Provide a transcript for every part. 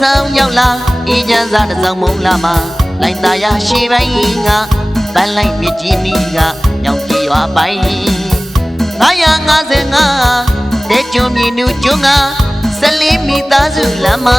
မိုးကုံလို့တဆောင်ရောက်လာအေးချမ်းစားတဆောင်မုံလာမှာလိုက်သားရရှေးပိုင်းကပန်းလိုက်မြကြီးနီးကညောင်ကြီးရွာပိုင်း955တဲကျွန်းမြည်နူကျွန်းကဆလီမိသားစုလမ်းမှာ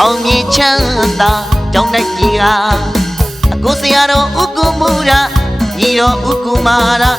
အောင်မြေချမ်းသာကြောင်းတိုက်ကြီးကအကိုစရာတော်ဥကုမူရာညီတော်ဥကုမာရာ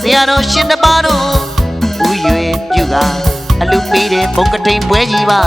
ဆရာတော်ရှင်တပါးတို့ဥရွေပြုက အလူပေးတဲ့ဘုံကတိန်ပွဲကြီးပါ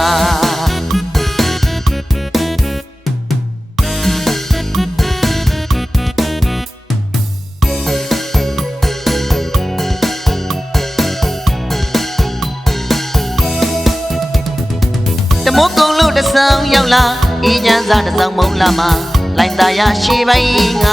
တမိုးကုံလို့တဆောင်ရောက်လာအေးချမ်းစားတဆောင်မုံလာမှာလိုက်သားရရှေးပိုင်းက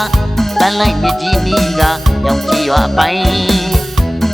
ပန်းလိုက်မြကြီးနီးကညောင်ကြီးရွာပိုင်း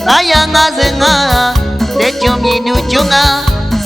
955 တဲကျွန်းမြေနူကျွန်းက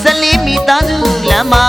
ဆလီမိသားစုလမ်းမှာ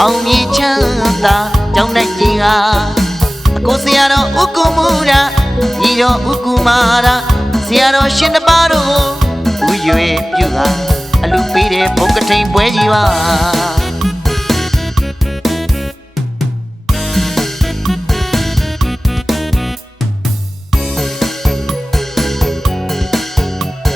အောင်မြေချမ်းသာကြောင်းတိုက်ကြီးကအကိုဆရာတော်ဥကုမူရာညီတော်ဥကုမာရာဆရာတော်ရှင်တပါးတို့ဥရွေပြုကအလူပေးတဲ့ဘုံကထိန်ပွဲကြီးပါ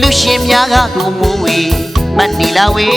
လူရှင်များကကိုမိုးဝေမတ်နီလာဝေ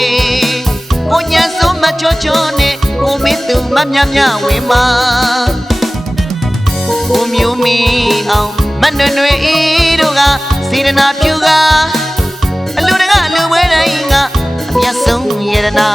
ကိုညာစိုးမချောချောနဲ့ကိုမင်းသူမမြမြဝေမာကိုမျိုးမီအောင်မနှွနွေဤတို့ကစေရနာပြုကအလူတကအလူဝဲတိုင်းကအမျက်ဆုံးယရနာ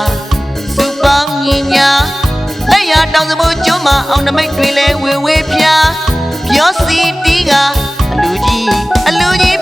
စူပေါင်းညီညာလက်ရတောင်စမိုးကျွန်းမအောင်နမိတ်တွေလဲဝေဝေဖျားပြောစီတီးကအလူကြီးအလူကြီး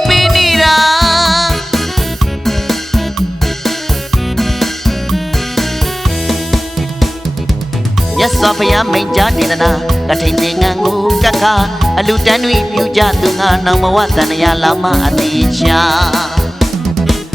တ်စွာဘုရားမိန့်ကြားဒေသနာကထိန်သင်္ကန်းကိုကက္ခအလူတန်းတွေပြုကြသူငါနောင်ဘဝတန်ရာလာမအတိချာ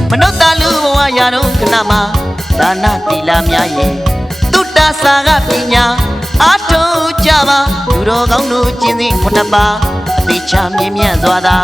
မနုဿလူဘဝရာတော့ခဏမှာဒါနတိလာများရဲ့တုတ္တစာကပညာအာထုံးကြပါလူတော်ကောင်းတို့ကျင့်စဉ်ခုနှစ်ပါးအတိချာမြင့်မြတ်စွာသာ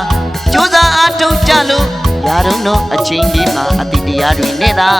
ကြိုးစားအာထုံးကြလို့ရာတော့တော့အချိန်ကြီးမှာအတိတရားတွေနဲ့သာ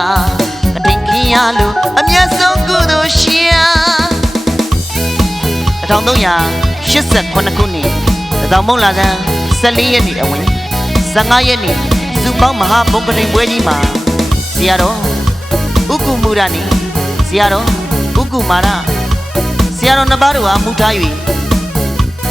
ကထိန်ခင်းရလို့အမျက် 1389ခုနှစ်သတောင်မုံလာဇန်14ရက်နေ့အဝင်15ရက်နေ့စုပေါင်းမဟာဘုံကတိန်ပွဲကြီးမှာဆရာတော်ဥက္ကုမူရနေဆရာတော်ဥက္ကုမာရဆရာတော်နှစ်ပါးတို့ဟာမူထား၍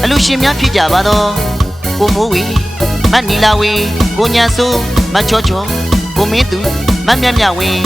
အလူရှင်များဖြစ်ကြပါတော့ကိုမိုးဝေမတ်နီလာဝေကိုညာဆိုးမချောချောကိုမင်းသူမတ်မြတ်မြဝင်း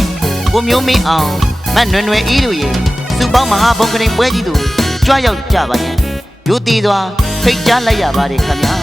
ကိုမျိုးမင်းအောင်မတ်နွယ်နွယ်ဤတို့ရဲ့စုပေါင်းမဟာဘုံကတိန်ပွဲကြီးတို့ ကြွရောက်ကြပါရဲ့ယုတီစွာဖိတ်ကြားလိုက်ရပါတယ်ခင်ဗျာ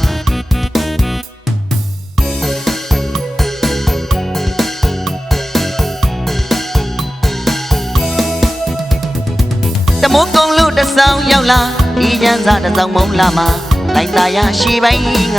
တမုံကုံလို့တဆောင်ရောက်လာဒီချမ်းစားတဆောင်မုံလာမှာလိုက်သားရရှေးပိုင်းက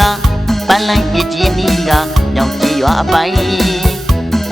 ပန်းလိုက်မြကြီးနီးကညောင်ကြီးရွာအပိုင်း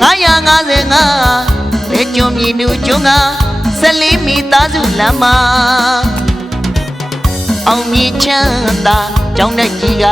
955လေကျွန်းမြည်နူကျွန်းကဆလီမိသားစုလမ်းမှာ အောင်မြေချမ်းသာကြောင်းတဲ့ကြီးက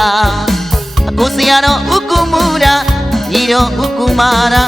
အကိုဆရာတော်ဥကုမူရာညီတော်ဥကုမာရာ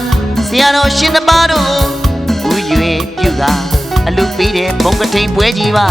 ဆရာတော်ရှင်တပါးတို့ဥရွေပြုကအလူပေးတဲ့ဘုံကထိန်ပွဲကြီးပါ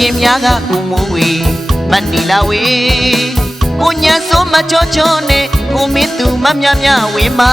ရှင်များကကိုမိုးဝေမတ်နီလာဝေကိုညာစိုးမချောချောနဲ့ကိုမင်းသူမမြမြဝေမာ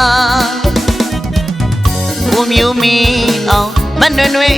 ကိုမျိုးမင်းအောင်မနှွနွေ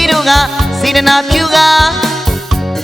ဤတို့ကစေတနာပြုက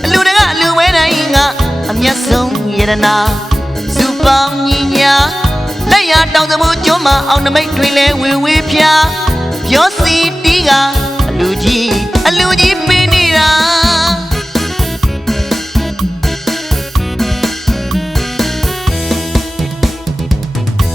အလူတကအလူဝဲတိုင်းကအမျက်ဆုံးယရနာစုပေါင်းညီညာလက်ရတောင်သမိုးကျွန်းမအောင်နမိတ်တွေလဲဝေဝေဖျားပြောစီတီးကအလူကြီး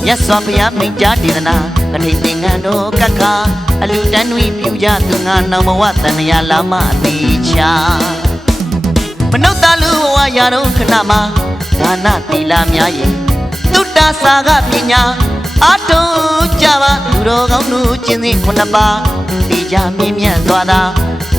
မြတ်စွာဘုရားမိန့်ကြားဒေသနာကထိန်သင်္ကန်းတော်ကက္ခအလူတန်းတွေပြုကြသူငါနောင်ဘဝတန်ရာလာမအတိချာမနုဿလူဘဝရာတော့ခဏမှာဒါနတိလာများရဲ့တုတ္တတာစာကပညာအထုံးကြပါသူတော်ကောင်းတို့ကျင့်စဉ်ခုနှစ်ပါးဒီကြမြင့်မြတ်သွားတာ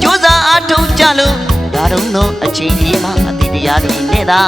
ကြိုးစားအထုံးကြလို့ဒါတုံးသောအချိန်ဒီမှာအတိတရားတွေနဲ့သာ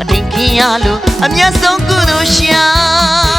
အထင်ခင်ရလို့အမျက်ဆုံးကုသိုလ်ရှာ